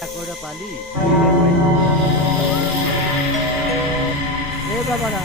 এক করে পালি। এ বাবারা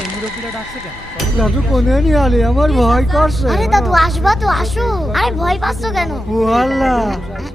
এই মুরব্বীরা ডাকছে কেন? দাদু কোনে নিয়ে আলি? আমার ভয় করছে। আরে দাদু আসবা তো আসো। আরে ভয় পাচ্ছ কেন? ও আল্লাহ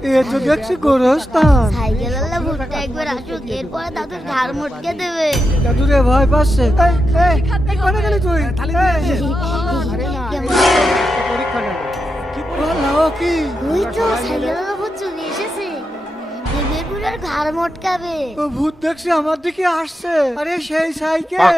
এ তো দেখছি গোরস্থান। সাইকেল আল্লাহ ভুট্টা একবার আসুক এরপরে দাদুর ঘাড় মটকে দেবে। দাদু রে ভয় পাচ্ছে। এই, এই, এই, কোনে গেলি তুই? এই, আরে না, পরীক্ষা কি ওই তো সাইকেল বুড়ার ঘাড় মটকাবে। ও ভূত দেখছি আমার দিকে আসছে। আরে সেই সাইকেল।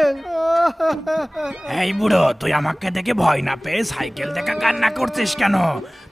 এই বুড়ো তুই আমাকে দেখে ভয় না পেয়ে সাইকেল দেখে কান্না করছিস কেন?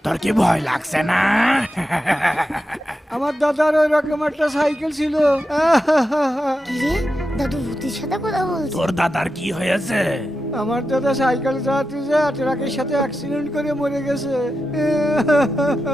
তোর কি ভয় লাগছে না? আমার দাদার ওই রকম একটা সাইকেল ছিল। কি রে দাদু ভূতের সাথে কথা বলছে। তোর দাদার কি হয়েছে? আমার দাদা সাইকেল চালাতে যায় ট্রাকের সাথে অ্যাক্সিডেন্ট করে মরে গেছে।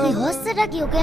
কি হচ্ছেটা কি ওকে